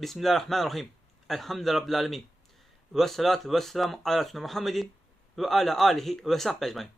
Bismillahirrahmanirrahim. Elhamdülillahi Rabbil alemin. Ve salatu ve selamu ala Resulü Muhammedin ve ala alihi ve sahbe ecmain.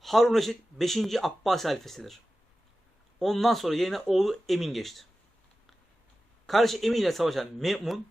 Harun Reşit 5. Abbas halifesidir. Ondan sonra yerine oğlu Emin geçti. Kardeşi Emin ile savaşan Memun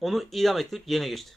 onu idam ettirip yerine geçti.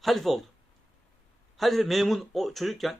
Halife oldu. Halife Memun o çocukken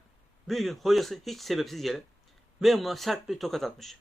bir gün hocası hiç sebepsiz yere Memun'a sert bir tokat atmış.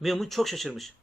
Memun çok şaşırmış.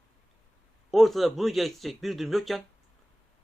Ortada bunu gerektirecek bir durum yokken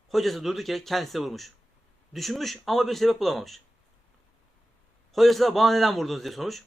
hocası durduk yere kendisine vurmuş. Düşünmüş ama bir sebep bulamamış. Hocası da bana neden vurdunuz diye sormuş.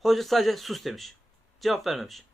Hoca sadece sus demiş. Cevap vermemiş.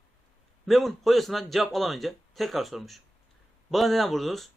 Memun hocasından cevap alamayınca tekrar sormuş. Bana neden vurdunuz?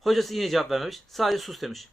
Hocası yine cevap vermemiş. Sadece sus demiş.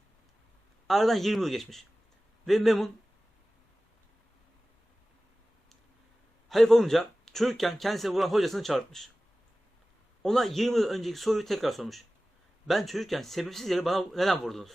Aradan 20 yıl geçmiş. Ve Memun halife olunca çocukken kendisine vuran hocasını çağırtmış. Ona 20 yıl önceki soruyu tekrar sormuş. Ben çocukken sebepsiz yere bana neden vurdunuz?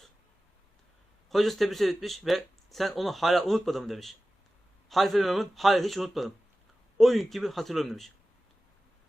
Hocası tebessüm etmiş ve sen onu hala unutmadın mı demiş. Halife Memun hayır hiç unutmadım. O gün gibi hatırlıyorum demiş.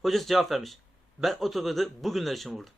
Hocası cevap vermiş. Ben o tokadı bugünler için vurdum.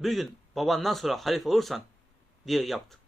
Bir gün babandan sonra halife olursan diye yaptım.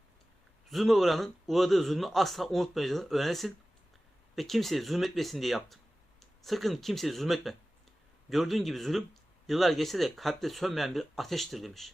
Zulme uğranın uğradığı zulmü asla unutmayacağını öğrenesin ve kimseye zulmetmesin diye yaptım. Sakın kimseye zulmetme. Gördüğün gibi zulüm yıllar geçse de kalpte sönmeyen bir ateştir demiş.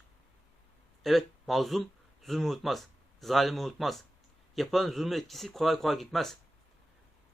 Evet mazlum zulmü unutmaz. Zalimi unutmaz. Yapılan zulmün etkisi kolay kolay gitmez.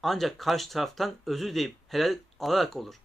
Ancak karşı taraftan özür dileyip helal alarak olur.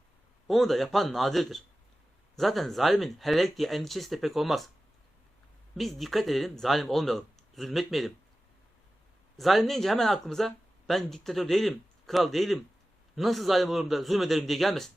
Onu da yapan nadirdir. Zaten zalimin helallik diye endişesi de pek olmaz. Biz dikkat edelim, zalim olmayalım, zulmetmeyelim. Zalim deyince hemen aklımıza ben diktatör değilim, kral değilim, nasıl zalim olurum da zulmederim diye gelmesin.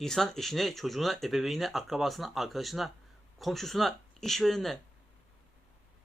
İnsan eşine, çocuğuna, ebeveynine, akrabasına, arkadaşına, komşusuna, işverenine,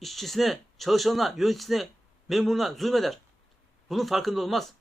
işçisine, çalışanına, yöneticisine, memuruna zulmeder. Bunun farkında olmaz.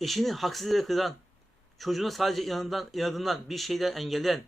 Eşini haksız yere kıran, çocuğuna sadece inadından, inadından bir şeyden engelleyen,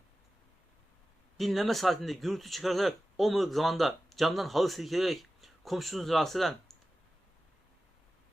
dinleme saatinde gürültü çıkartarak olmadık zamanda camdan halı silkeleyerek komşusunu rahatsız eden,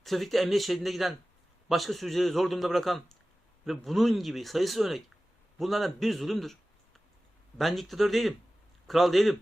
trafikte emniyet şeridinde giden, başka sürücüleri zor durumda bırakan ve bunun gibi sayısız örnek bunlardan bir zulümdür. Ben diktatör değilim, kral değilim,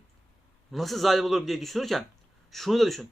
nasıl zalim olurum diye düşünürken şunu da düşün.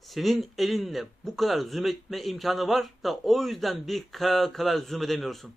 Senin elinde bu kadar zulmetme imkanı var da o yüzden bir kral kadar zulmedemiyorsun.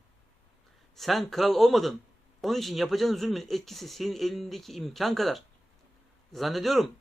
Sen kral olmadın. Onun için yapacağın zulmün etkisi senin elindeki imkan kadar. Zannediyorum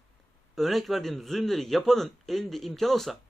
örnek verdiğim zulümleri yapanın elinde imkan olsa,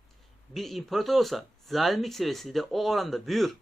bir imparator olsa zalimlik seviyesi de o oranda büyür.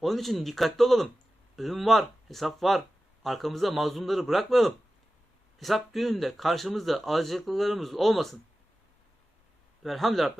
Onun için dikkatli olalım. Ölüm var, hesap var. Arkamızda mazlumları bırakmayalım. Hesap gününde karşımızda alacaklılarımız olmasın. Velhamdülillah.